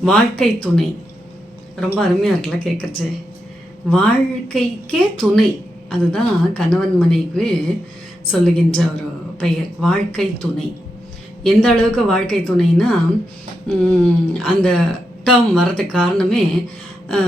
வாழ்க்கை துணை. ரொம்ப அருமையாக இருக்குல்ல கேட்குறச்சே வாழ்க்கைக்கே துணை. அதுதான் கணவன் மனைவி சொல்லுகின்ற ஒரு பெயர். வாழ்க்கை துணை. எந்த அளவுக்கு வாழ்க்கை துணைனா அந்த டேர்ம் வர்றதுக்கு காரணமே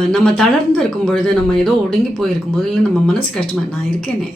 நம்ம தளர்ந்து இருக்கும் பொழுது நம்ம ஏதோ ஒடுங்கி போயிருக்கும் போது இல்லை நம்ம மனசு கஷ்டமாக நான் இருக்கேனே.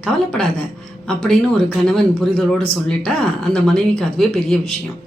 கவலைப்படாத. அப்படின்னு ஒரு கணவன் புரிதலோடு சொல்லிட்டா அந்த மனைவிக்கு அதுவே பெரிய விஷயம்.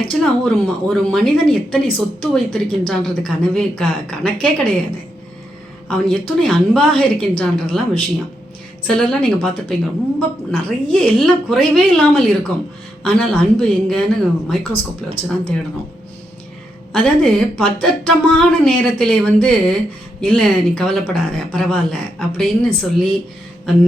ஆக்சுவலாக ஒரு ம ஒரு மனிதன் எத்தனை சொத்து வைத்திருக்கின்றான்றது கனவே க கணக்கே கிடையாது. அவன் எத்தனை அன்பாக இருக்கின்றான்றதெல்லாம் விஷயம். சிலர்லாம் நீங்கள் பார்த்துருப்பீங்க ரொம்ப நிறைய எல்லாம் குறைவே இல்லாமல் இருக்கும். ஆனால் அன்பு எங்கன்னு மைக்ரோஸ்கோப்பில் வச்சு தான் தேடணும். அதாவது பதற்றமான நேரத்திலே வந்து இல்லை நீ கவலைப்படாத பரவாயில்ல அப்படின்னு சொல்லி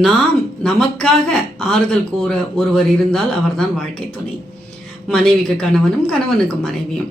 நாம் நமக்காக ஆறுதல் கூற ஒருவர் இருந்தால் அவர்தான் வாழ்க்கை துணை. மனைவிக்கு கணவனும் கணவனுக்கு மனைவியும்.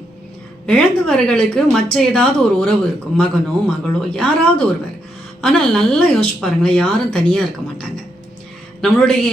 இழந்தவர்களுக்கு மற்ற ஏதாவது ஒரு உறவு இருக்கும். மகனோ மகளோ யாராவது ஒருவர். ஆனால் நல்லா யோசிச்சு பாருங்களேன் யாரும் தனியாக இருக்க மாட்டாங்க. நம்மளுடைய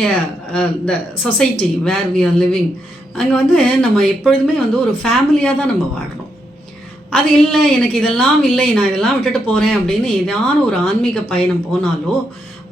இந்த society where we are living அங்கே வந்து நம்ம எப்பொழுதுமே வந்து ஒரு ஃபேமிலியாக தான் நம்ம வாழ்கிறோம் அது இல்லை எனக்கு இதெல்லாம் இல்லை நான் இதெல்லாம் விட்டுட்டு போகிறேன் அப்படின்னு ஏதாவது ஒரு ஆன்மீக பயணம் போனாலோ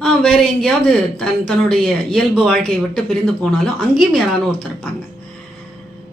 வேறு வேற எங்கேயாவது தன் தன்னுடைய இயல்பு வாழ்க்கையை விட்டு பிரிந்து போனாலும் அங்கேயும் யாரானோ ஒருத்தர் இருப்பாங்க.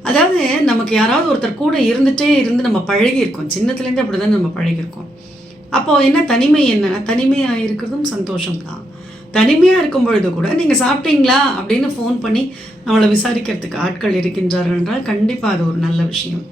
அதாவது நமக்கு யாராவது ஒருத்தர் கூட இருந்துகிட்டே இருந்து நம்ம பழகியிருக்கோம். சின்னத்துலேருந்து அப்படி தான் நம்ம பழகியிருக்கோம். அப்போது என்ன தனிமை என்னன்னா தனிமையாக இருக்கிறதும் சந்தோஷம்தான். தனிமையாக இருக்கும் பொழுது கூட நீங்கள் சாப்பிட்டீங்களா அப்படின்னு ஃபோன் பண்ணி நம்மளை விசாரிக்கிறதுக்கு ஆட்கள் இருக்கின்றார்கள் என்றால் கண்டிப்பாக அது ஒரு நல்ல விஷயம்.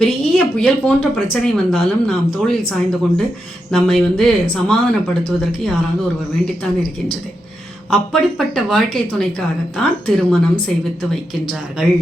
பெரிய புயல் போன்ற பிரச்சனை வந்தாலும் நாம் தோளில் சாய்ந்து கொண்டு நம்மை வந்து சமாதானப்படுத்துவதற்கு யாராவது ஒருவர் வேண்டித்தான் இருக்கின்றது. அப்படிப்பட்ட வாழ்க்கை துணைக்காகத்தான் திருமணம் செய்வித்து வைக்கின்றார்கள்.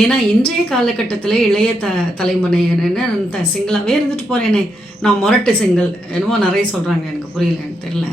ஏன்னா இன்றைய காலகட்டத்தில் இளைய த தலைமுறையினர் த சிங்கிளாகவே இருந்துட்டு போகிறேனே நான் முரட்டு சிங்கிள் என்னமோ நிறைய சொல்கிறாங்க எனக்கு புரியல எனக்கு தெரில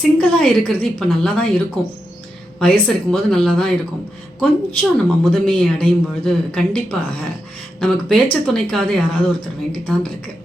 சிங்கிளாக இருக்கிறது இப்போ நல்லா தான் இருக்கும். வயசு இருக்கும்போது நல்லா தான் இருக்கும். கொஞ்சம் நம்ம முதுமையை அடையும் பொழுது கண்டிப்பாக நமக்கு பேச்சு துணைக்காத யாராவது ஒருத்தர் வேண்டித்தான் இருக்குது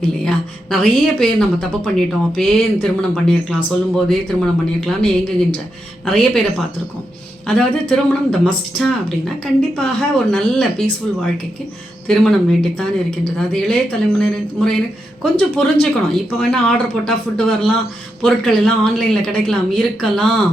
இல்லையா? நிறைய பேர் நம்ம தப்பு பண்ணிட்டோம் அப்பயே திருமணம் பண்ணியிருக்கலாம் சொல்லும்போதே திருமணம் பண்ணியிருக்கலாம்னு ஏங்குகின்ற நிறைய பேரை பார்த்துருக்கோம். அதாவது திருமணம் த மஸ்டா அப்படின்னா கண்டிப்பாக ஒரு நல்ல பீஸ்ஃபுல் வாழ்க்கைக்கு திருமணம் வேண்டித்தான் இருக்கின்றது. அது இளைய தலைமுறையினர் முறையினர் கொஞ்சம் புரிஞ்சுக்கணும். இப்போ வேணால் ஆர்டர் போட்டால் ஃபுட்டு வரலாம் பொருட்கள் எல்லாம் ஆன்லைனில் கிடைக்கலாம் இருக்கலாம்.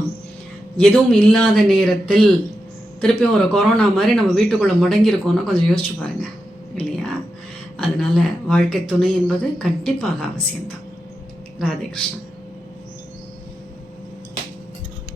எதுவும் இல்லாத நேரத்தில் திருப்பியும் ஒரு கொரோனா மாதிரி நம்ம வீட்டுக்குள்ளே முடங்கியிருக்கோம்னா கொஞ்சம் யோசிச்சு பாருங்கள் இல்லையா? அதனால் வாழ்க்கை துணை என்பது கண்டிப்பாக அவசியம்தான். ராதே கிருஷ்ணன்